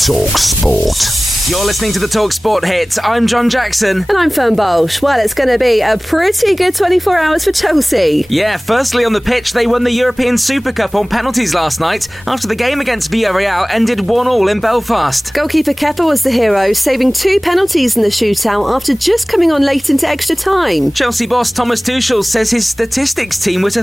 Talk Sport. You're listening to the Talk Sport hits. I'm John Jackson. And I'm Fern Bolsch. Well, it's going to be a pretty good 24 hours for Chelsea. Yeah, firstly on the pitch, they won the European Super Cup on penalties last night after the game against Villarreal ended 1 all in Belfast. Goalkeeper Kepa was the hero, saving two penalties in the shootout after just coming on late into extra time. Chelsea boss Thomas Tuchel says his statistics team were to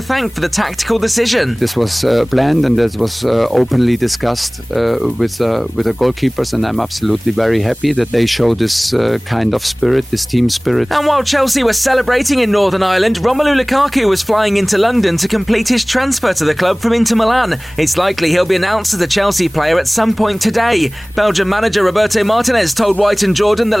thank for the tactical decision. This was uh, planned and this was uh, openly discussed uh, with uh, with the goalkeepers, and I'm absolutely very happy that they show this uh, kind of spirit, this team spirit. And while Chelsea were celebrating in Northern Ireland, Romelu Lukaku was flying into London to complete his transfer to the club from Inter Milan. It's likely he'll be announced as a Chelsea player at some point today. Belgian manager Roberto Martinez told White and Jordan that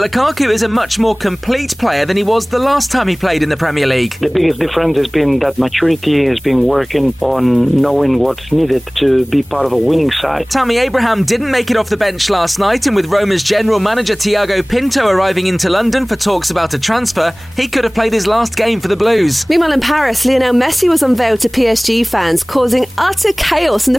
Lukaku is a much more complete player than he was the last time he played in the Premier League. The biggest difference has been that maturity has been working on knowing what's needed to be part of a winning side. Tammy Abraham didn't make it off the bench last night, and with Roma's general manager Thiago Pinto arriving into London for talks about a transfer, he could have played his last game for the Blues. Meanwhile, in Paris, Lionel Messi was unveiled to PSG fans, causing utter chaos in the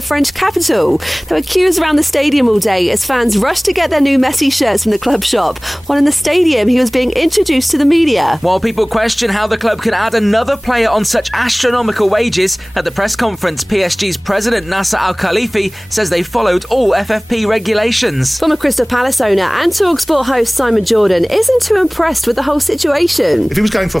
French capital. There were queues around the stadium all day as fans rushed to get their new Messi shirts from the club shop, while in the stadium he was being introduced to the media. While people question how the club can add another player on such astronomical wages, at the press conference, PSG's president Nasser Al Khelaifi says they followed all FFP regulations. Former Crystal Palace owner and Talksport host Simon Jordan isn't too impressed with the whole situation. If he was going for a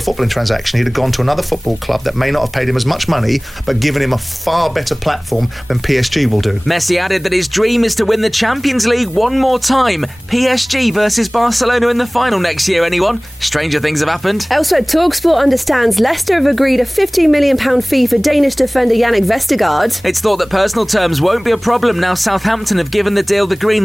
footballing transaction, he'd have gone to another football club that may not have paid him as much money, but given him a far better platform than PSG will do. Messi added that his dream is to win the Champions League one more time. PSG versus Barcelona in the final next year, anyone? Stranger things have happened. Elsewhere, Talksport understands Leicester have agreed a £15 million fee for Danish defender Jannik Vestergaard. It's thought that personal terms won't be a problem now Southampton have given the deal the green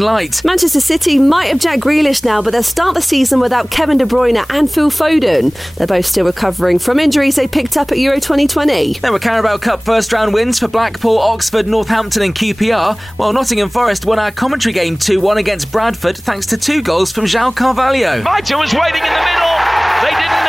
light. Manchester City might have Jack Grealish now, but they'll start the season without Kevin De Bruyne and Phil Foden. They're both still recovering from injuries they picked up at Euro 2020. There were Carabao Cup first round wins for Blackpool, Oxford, Northampton, and QPR, while Nottingham Forest won our commentary game 2 1 against Bradford thanks to two goals from João Carvalho. Maita was waiting in the middle. They didn't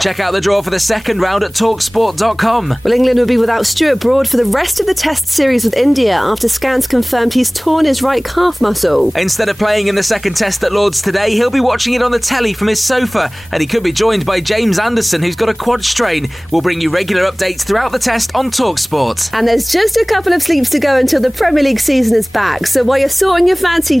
Check out the draw for the second round at talksport.com. Well, England will be without Stuart Broad for the rest of the Test series with India after scans confirmed he's torn his right calf muscle. Instead of playing in the second test at Lords today, he'll be watching it on the telly from his sofa, and he could be joined by James Anderson, who's got a quad strain. We'll bring you regular updates throughout the test on Talksport. And there's just a couple of sleeps to go until the Premier League season is back. So while you're sorting your fancy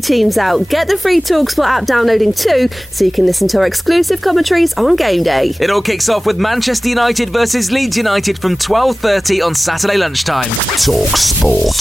teams out, get the free Talksport app downloading too, so you can listen to our exclusive commentaries on game day. It all kicks off with Manchester United versus Leeds United from 12:30 on Saturday lunchtime. Talk Sport.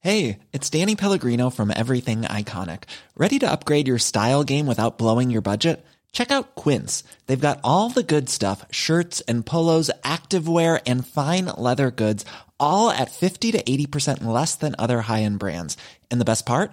Hey, it's Danny Pellegrino from Everything Iconic. Ready to upgrade your style game without blowing your budget? Check out Quince. They've got all the good stuff shirts and polos, activewear, and fine leather goods, all at 50 to 80% less than other high end brands. And the best part?